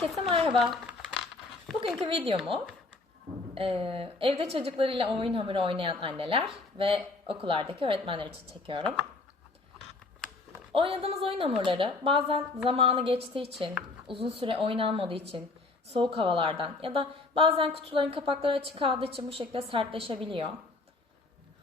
Herkese merhaba. Bugünkü videomu e, evde çocuklarıyla oyun hamuru oynayan anneler ve okullardaki öğretmenler için çekiyorum. Oynadığımız oyun hamurları bazen zamanı geçtiği için, uzun süre oynanmadığı için, soğuk havalardan ya da bazen kutuların kapakları açık kaldığı için bu şekilde sertleşebiliyor.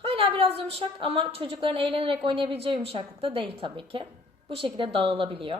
Hala biraz yumuşak ama çocukların eğlenerek oynayabileceği yumuşaklıkta değil tabii ki. Bu şekilde dağılabiliyor.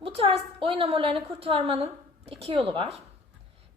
Bu tarz oyun hamurlarını kurtarmanın iki yolu var.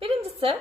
Birincisi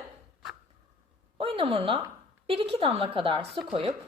oyun hamuruna 1-2 damla kadar su koyup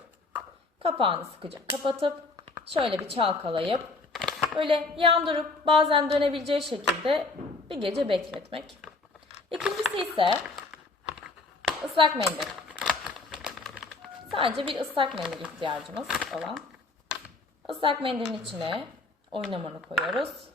kapağını sıkıca kapatıp şöyle bir çalkalayıp böyle yandırıp bazen dönebileceği şekilde bir gece bekletmek. İkincisi ise ıslak mendil. Sadece bir ıslak mendil ihtiyacımız olan. Islak mendilin içine oyun hamurunu koyuyoruz.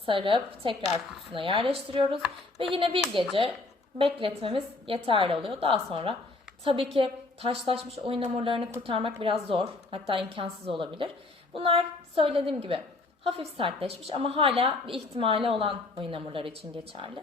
Sarıp tekrar kutusuna yerleştiriyoruz. Ve yine bir gece bekletmemiz yeterli oluyor. Daha sonra tabii ki taşlaşmış oyun hamurlarını kurtarmak biraz zor. Hatta imkansız olabilir. Bunlar söylediğim gibi hafif sertleşmiş ama hala bir ihtimali olan oyun hamurları için geçerli.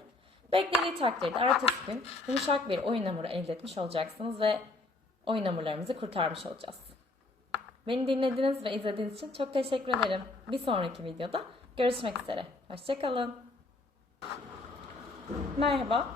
Beklediği takdirde ertesi gün yumuşak bir oyun hamuru elde etmiş olacaksınız ve oyun hamurlarımızı kurtarmış olacağız. Beni dinlediğiniz ve izlediğiniz için çok teşekkür ederim. Bir sonraki videoda görüşmek üzere. Hoşçakalın. Merhaba.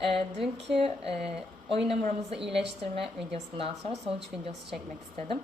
Ee, dünkü e, oyun hamurumuzu iyileştirme videosundan sonra sonuç videosu çekmek istedim.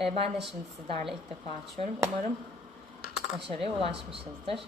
Ee, ben de şimdi sizlerle ilk defa açıyorum. Umarım başarıya ulaşmışızdır.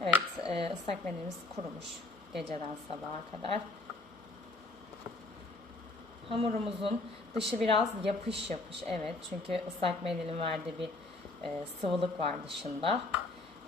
Evet, e, ıslak mendilimiz kurumuş geceden sabaha kadar. Hamurumuzun dışı biraz yapış yapış. Evet çünkü ıslak mendilin verdiği bir e, sıvılık var dışında.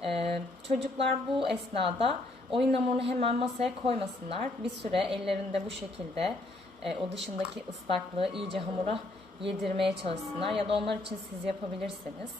E, çocuklar bu esnada oyun hamurunu hemen masaya koymasınlar. Bir süre ellerinde bu şekilde e, o dışındaki ıslaklığı iyice hamura yedirmeye çalışsınlar. Ya da onlar için siz yapabilirsiniz.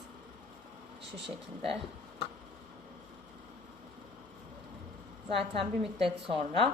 Şu şekilde. Zaten bir müddet sonra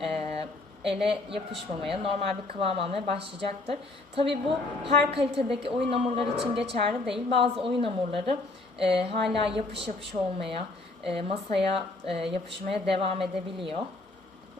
e, ele yapışmamaya, normal bir kıvam almaya başlayacaktır. Tabi bu her kalitedeki oyun hamurları için geçerli değil. Bazı oyun hamurları e, hala yapış yapış olmaya, e, masaya e, yapışmaya devam edebiliyor.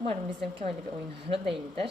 Umarım bizimki öyle bir oyun hamuru değildir.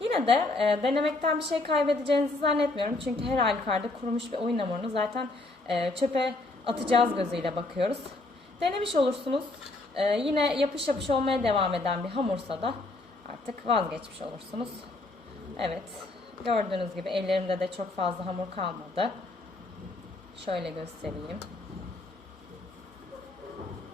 Yine de e, denemekten bir şey kaybedeceğinizi zannetmiyorum. Çünkü her halükarda kurumuş bir oyun hamurunu zaten e, çöpe atacağız gözüyle bakıyoruz. Denemiş olursunuz. E, yine yapış yapış olmaya devam eden bir hamursa da artık vazgeçmiş olursunuz. Evet. Gördüğünüz gibi ellerimde de çok fazla hamur kalmadı. Şöyle göstereyim.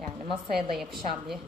Yani masaya da yapışan bir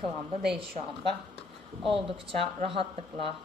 kıvamda değil şu anda. Oldukça rahatlıkla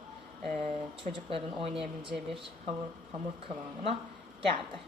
e, çocukların oynayabileceği bir hamur, hamur kıvamına geldi.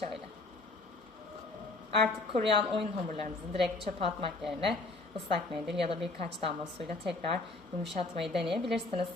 Şöyle. Artık kuruyan oyun hamurlarınızı direkt çöpe atmak yerine ıslak mendil ya da birkaç damla suyla tekrar yumuşatmayı deneyebilirsiniz.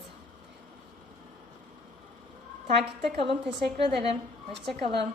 Takipte kalın. Teşekkür ederim. Hoşçakalın.